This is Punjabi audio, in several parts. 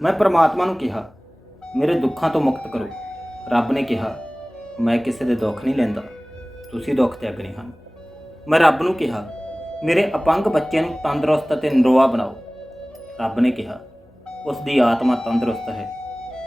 ਮੈਂ ਪ੍ਰਮਾਤਮਾ ਨੂੰ ਕਿਹਾ, ਮੇਰੇ ਦੁੱਖਾਂ ਤੋਂ ਮੁਕਤ ਕਰੋ। ਰੱਬ ਨੇ ਕਿਹਾ, ਮੈਂ ਕਿਸੇ ਦੇ ਦੁੱਖ ਨਹੀਂ ਲੈਂਦਾ, ਤੁਸੀਂ ਦੁੱਖ ਤੇ ਅਗਨੇ ਹਨ। ਮੈਂ ਰੱਬ ਨੂੰ ਕਿਹਾ, ਮੇਰੇ ਅਪੰਗ ਬੱਚੇ ਨੂੰ ਤੰਦਰੁਸਤ ਅਤੇ ਨਰੋਆ ਬਣਾਓ। ਰੱਬ ਨੇ ਕਿਹਾ ਉਸ ਦੀ ਆਤਮਾ ਤੰਦਰੁਸਤ ਹੈ,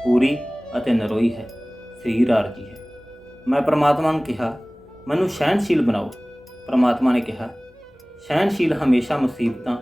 ਪੂਰੀ ਅਤੇ ਨਰੋਈ ਹੈ, ਸਰੀਰ ਆਰਜੀ ਹੈ। ਮੈਂ ਪ੍ਰਮਾਤਮਾ ਨੂੰ ਕਿਹਾ, ਮੈਨੂੰ ਸਹਿਣਸ਼ੀਲ ਬਣਾਓ। ਪ੍ਰਮਾਤਮਾ ਨੇ ਕਿਹਾ, ਸਹਿਣਸ਼ੀਲ ਹਮੇਸ਼ਾ ਮੁਸੀਬਤਾਂ,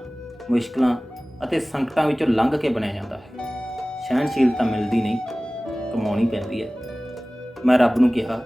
ਮੁਸ਼ਕਲਾਂ ਅਤੇ ਸੰਕਟਾਂ ਵਿੱਚੋਂ ਲੰਘ ਕੇ ਬਣਿਆ ਜਾਂਦਾ ਹੈ। ਸਹਿਣਸ਼ੀਲਤਾ ਮਿਲਦੀ ਨਹੀਂ, ਕਮਾਉਣੀ ਪੈਂਦੀ ਹੈ। ਮੈਂ ਰੱਬ ਨੂੰ ਕਿਹਾ,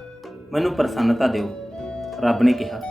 ਮੈਨੂੰ ਪ੍ਰਸੰਨਤਾ ਦਿਓ। ਰੱਬ ਨੇ ਕਿਹਾ,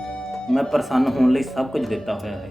ਮੈਂ ਪ੍ਰਸੰਨ ਹੋਣ ਲਈ ਸਭ ਕੁਝ ਦਿੱਤਾ ਹੋਇਆ ਹੈ।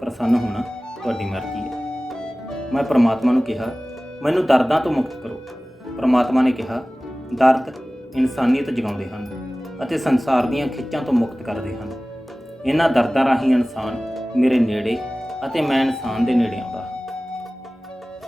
ਪ੍ਰਸੰਨ ਹੋਣਾ ਤੁਹਾਡੀ ਮਰਜ਼ੀ ਹੈ। ਮੈਂ ਪ੍ਰਮਾਤਮਾ ਨੂੰ ਕਿਹਾ, ਮੈਨੂੰ ਦਰਦਾਂ ਤੋਂ ਮੁਕਤ ਕਰੋ। ਪ੍ਰਮਾਤਮਾ ਨੇ ਕਿਹਾ, ਦਰਦ ਇਨਸਾਨੀਅਤ ਜਗਾਉਂਦੇ ਹਨ ਅਤੇ ਸੰਸਾਰ ਦੀਆਂ ਖਿੱਚਾਂ ਤੋਂ ਮੁਕਤ ਕਰਦੇ ਹਨ। ਇਹਨਾਂ ਦਰਦਾਂ ਰਾਹੀਂ ਇਨਸਾਨ ਮੇਰੇ ਨੇੜੇ ਅਤੇ ਮੈਂ ਇਨਸਾਨ ਦੇ ਨੇੜੇ ਆਉਂਦਾ ਹਾਂ।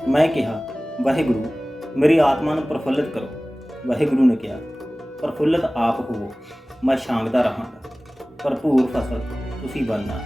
ਮੈਂ ਕਿਹਾ ਵਾਹਿਗੁਰੂ, ਮੇਰੀ ਆਤਮਾ ਨੂੰ ਪ੍ਰਫੁੱਲਿਤ ਕਰੋ। ਵਾਹਿਗੁਰੂ ਨੇ ਕਿਹਾ, ਪ੍ਰਫੁੱਲਿਤ ਆਪ ਹੋਵੋ, ਮੈਂ ਸ਼ਾਂਗਦਾ ਰਹਾਂਗਾ ਭਰਪੂਰ ਫਸਲ ਤੁਸੀਂ ਬਣਨਾ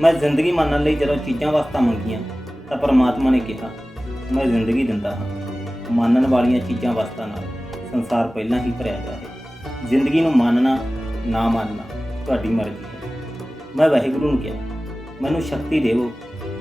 ਮੈਂ ਜ਼ਿੰਦਗੀ ਮੰਨਣ ਲਈ ਜਦੋਂ ਚੀਜ਼ਾਂ ਵਾਸਤਾ ਮੰਗੀਆਂ, ਤਾਂ ਪਰਮਾਤਮਾ ਨੇ ਕਿਹਾ, ਮੈਂ ਜ਼ਿੰਦਗੀ ਦਿੰਦਾ ਹਾਂ। ਮੰਨਣ ਵਾਲੀਆਂ ਚੀਜ਼ਾਂ ਵਾਸਤਾ ਨਾਲ ਸੰਸਾਰ ਪਹਿਲਾਂ ਹੀ ਭਰਿਆ ਗਿਆ ਹੈ। ਜ਼ਿੰਦਗੀ ਨੂੰ ਮੰਨਣਾ, ਨਾ ਮੰਨਣਾ ਤੁਹਾਡੀ ਮਰਜ਼ੀ ਹੈ। ਮੈਂ ਵਾਹਿਗੁਰੂ ਨੂੰ ਕਿਹਾ, ਮੈਨੂੰ ਸ਼ਕਤੀ ਦੇਵੋ,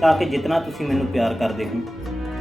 ਤਾਂ ਕਿ ਜਿਤਨਾ ਤੁਸੀਂ ਮੈਨੂੰ ਪਿਆਰ ਕਰਦੇ ਹੋ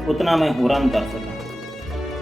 ਉਤਨਾ ਮੈਂ ਹੋਰਾਂ ਨੂੰ ਕਰ ਸਕਾਂ।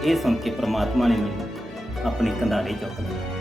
ਇਹ ਸੁਣ ਕੇ ਪ੍ਰਮਾਤਮਾ ਨੇ ਮੈਨੂੰ ਆਪਣੀ ਕੰਧਾੜੇ ਚੁੱਕ ਲਿਆ